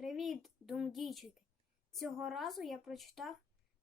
Привіт, думдійчики! Цього разу я прочитав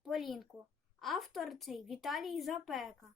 Полінку. Автор цей Віталій Запека.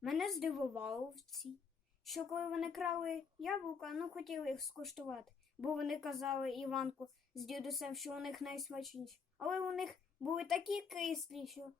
Мене здивувало в ці, що коли вони крали яблука, ну хотіли їх скуштувати, бо вони казали Іванку з дідусем, що у них найсмачніші. Але у них були такі кислі, що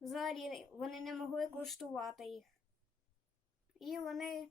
взагалі вони не могли куштувати їх. І вони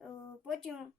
е, потім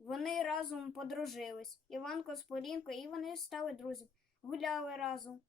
вони разом подружились. Іванко з Полінкою, і вони стали друзями, гуляли разом.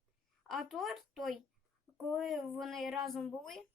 А торт той, коли вони разом були,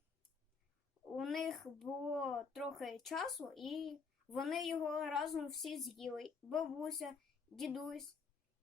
у них було трохи часу, і вони його разом всі з'їли. Бабуся, дідусь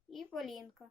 і Полінка.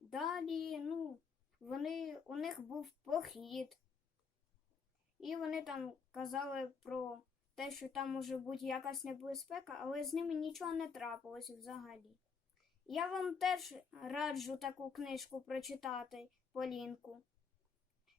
Далі, ну, вони, у них був похід. І вони там казали про те, що там може бути якась небезпека, але з ними нічого не трапилось взагалі. Я вам теж раджу таку книжку прочитати, Полінку.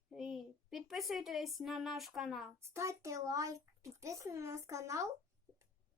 І підписуйтесь на наш канал. Ставте лайк, підписуйтесь на наш канал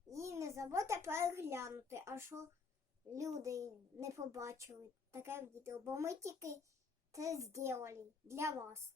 і не забудьте переглянути, а що люди не побачили таке відео, бо ми тільки це зробили для вас.